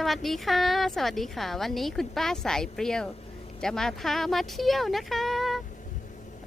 สวัสดีค่ะ สวัสดีค่ะ วันนี้คุณป้าสายเปรี้ยว จะมาพามาเที่ยวนะคะ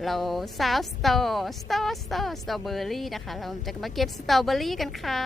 เราซาวสตอสตอสตอสตรอเบอรี่นะคะ เราจะมาเก็บสตรอเบอรี่กันค่ะ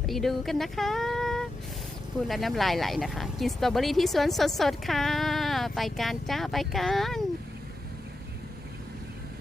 ไปดูกันนะคะ พูดแล้วน้ำลายไหลนะคะ กินสตรอเบอรี่ที่สวนสดๆค่ะ ไปกันจ้าไปกัน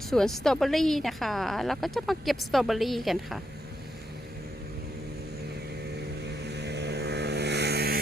สวนสตรอเบอรี่นะคะ แล้วก็จะมาเก็บสตรอเบอรี่กันค่ะ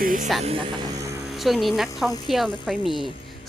สีสันนะคะ ช่วงนี้นักท่องเที่ยวไม่ค่อยมี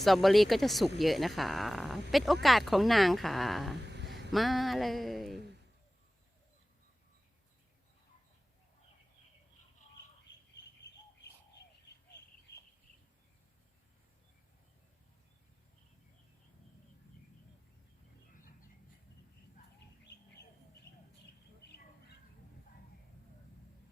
สตรอเบอรี่ก็จะสุกเยอะนะคะ เป็นโอกาสของนางค่ะ มาเลย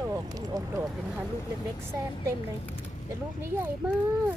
ดอกกินออกดอกเป็นนะคะลูกเล็กๆแซมเต็มเลย แต่ลูกนี้ใหญ่มาก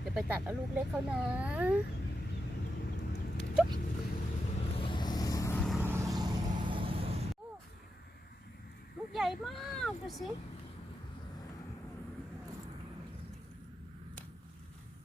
เดี๋ยวไปตัดเอาลูกเล็กเขานะจุ๊บลูกใหญ่มากดูสิ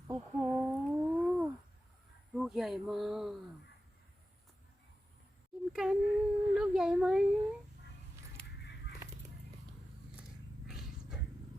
โอ้โห ลูกใหญ่มากกินกัน ลูกใหญ่ไหม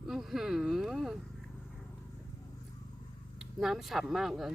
อือหือ น้ำฉ่ำมากเลย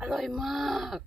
อร่อยมาก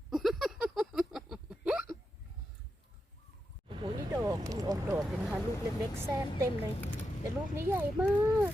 โอ้โห นี่ดอกกินออกดอกเป็นนะคะลูกเล็กๆแซมเต็มเลย แต่ลูกนี้ใหญ่มาก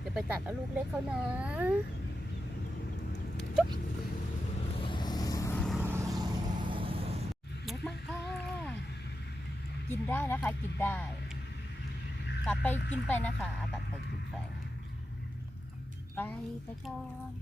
เดี๋ยวไปตัดเอาลูกเล็กเขานะ จุ๊บเล็กมากค่ะ กินได้นะคะ กินได้ตัดไปกินไปนะคะตัดไปกินไป ไปไปก่อน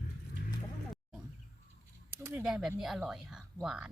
ลูกแดงแบบนี้อร่อยค่ะ หวาน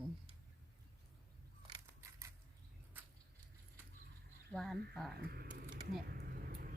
หวานหวานเนี่ย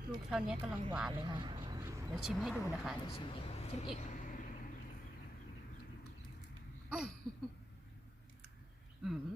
ลูกเท่านี้กำลังหวานเลยค่ะ เดี๋ยวชิมให้ดูนะคะเดี๋ยวชิมอีกชิมอีกอืม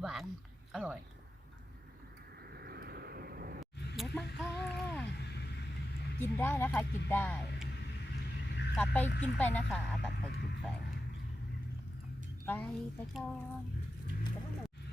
หวาน อร่อย มากค่ะ กินได้นะคะ กินได้ตัดไปกินไปนะคะตัดไปกินไป ไปไปก่อน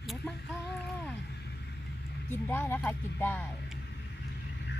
เยอะมากค่ะ กินได้นะคะ กินได้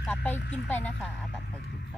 ตัดไปกินไปนะคะตัดไปกินไป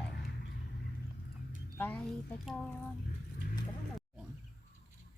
ไปไปก่อน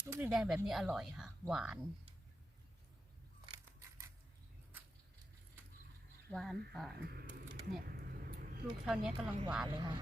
ลูกแดงแบบนี้อร่อยค่ะ หวาน หวานหวานเนี่ยลูกเท่านี้กำลังหวานเลยค่ะ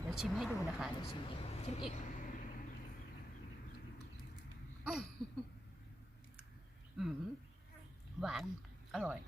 เดี๋ยวชิมให้ดูนะคะ เดี๋ยวชิมอีก ชิมอีก อืมหวาน อร่อย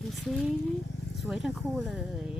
ดูสิสวยทั้งคู่เลย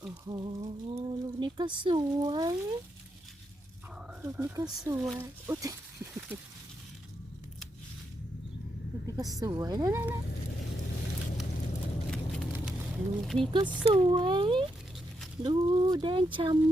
โอ้โห ลูกนี้ก็สวย ลูกนี้ก็สวย อุ๊ยลู กนี้ก็สวยนะนะนะลูกนี้ก็สวย ดูแดงช้ำ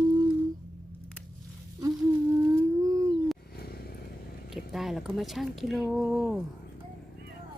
เก็บได้แล้วก็มาชั่งกิโล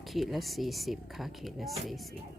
ขีดละสี่สิบค่ะ ขีดละสี่สิบ